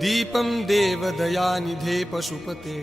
दीपं देवदयानिधे पशुपते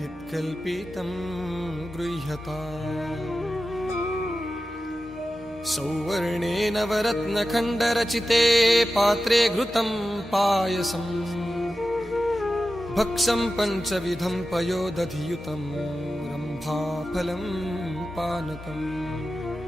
हित्कल्पितं गृह्यता। सौवर्णेन वरत्नखण्डरचिते पात्रे घृतं पायसम् भक्षं पञ्चविधं पयोदधियुतं रम्भाफलं पानकम्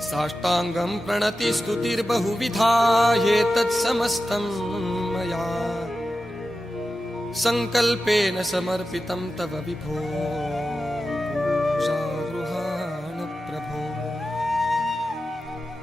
साष्टाङ्गं प्रणतिस्तुतिर्बहुविधा एतत्समस्तं मया। सङ्कल्पेन समर्पितं तव विभो।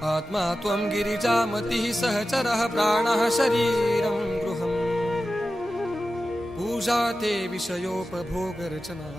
आत्मा त्वं गिरिजामतिः सहचरः प्राणः शरीरं गृहम्। पूजा ते विषयोपभोगरचना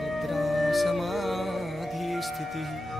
निद्रा समाधिस्थितिः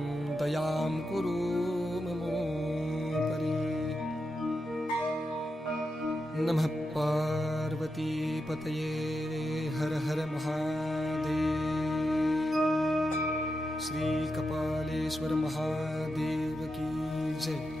दयां कुरु ममोपरि नमः पार्वतीपतये हर हर महादेव। श्रीकपालेश्वर महादेव की जय।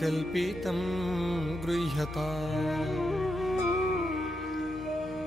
हितकल्पितं गृह्यता।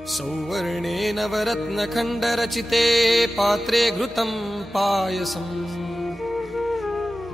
सौवर्णेन वरत्नखण्डरचिते पात्रे घृतं पायसम्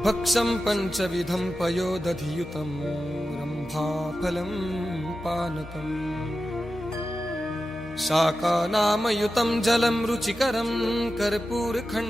भक्षं पञ्चविधं पयोदधियुतं रम्भाफलं पानकम्। शाकानामयुतं जलं रुचिकरं कर्पूरखण्डोज्ज्वलम्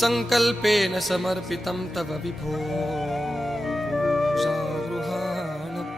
सङ्कल्पेन समर्पितं तव विभो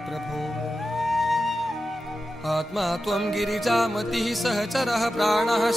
प्रभो। आत्मा त्वं गिरिजामतिः सहचरः प्राणः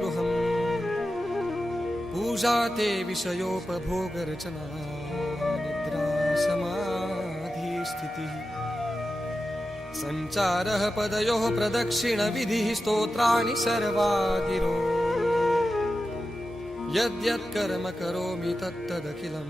गृहम्। पूजा ते विषयोपभोगरचना निद्रा समाधिस्थितिः सञ्चारः पदयोः प्रदक्षिणविधिः स्तोत्राणि सर्वा गिरो यद्यत् कर्म तत्तदखिलं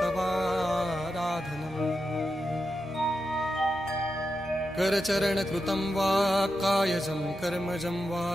तवाराधनम् करचरणकृतं वा कायजं कर्मजं वा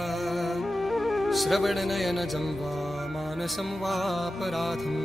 श्रवणनयनजं वा मानसं वापराधम्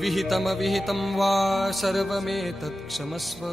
विहितमविहितं वा सर्वमेतत् क्षमस्व।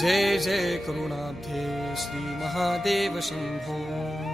जय जय करुणाब्धे श्रीमहादेव शम्भो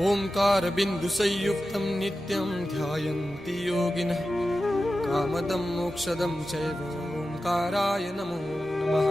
ओङ्कारबिन्दुसंयुक्तं नित्यं ध्यायन्ति योगिनः। कामदं मोक्षदं चैव ओङ्काराय नमो नमः।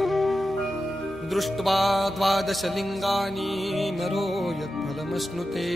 दृष्ट्वा द्वादशलिङ्गानि नरो यत्फलमश्नुते।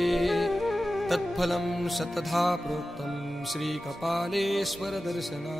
तत्फलं शतधा प्रोक्तं श्रीकपालेश्वरदर्शना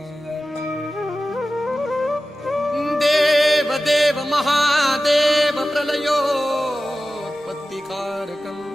देव देव महादेव प्रलयोत्पत्तिकारकम्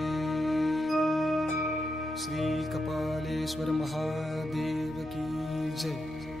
श्रीकपालेश्वर महादेव की जय।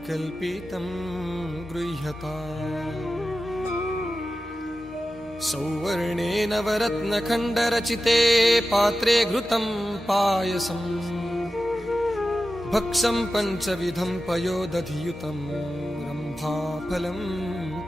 हित्कल्पितं गृह्यता। सौवर्णेन वरत्नखण्डरचिते पात्रे घृतं पायसम् भक्षं पञ्चविधं पयोदधियुतं रम्भाफलं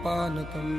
पानकम्।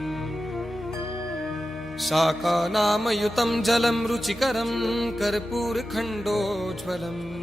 शाकानामयुतं जलं रुचिकरं कर्पूरखण्डोज्ज्वलम्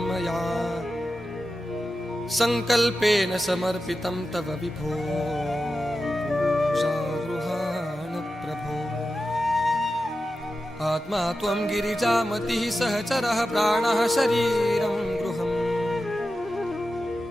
मया। सङ्कल्पेन समर्पितं तव विभो। प्रभो। आत्मा त्वं गिरिजामतिः सहचरः प्राणः शरीरं गृहम्।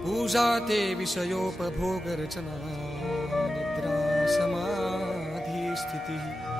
पूजा ते विषयोपभोगरचना। निद्रा समाधिस्थितिः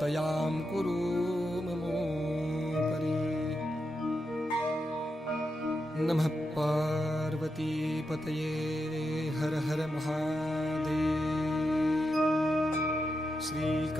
दयां कुरु ममोपरि। नमः पार्वतीपतये हर हर महादेव। श्रीक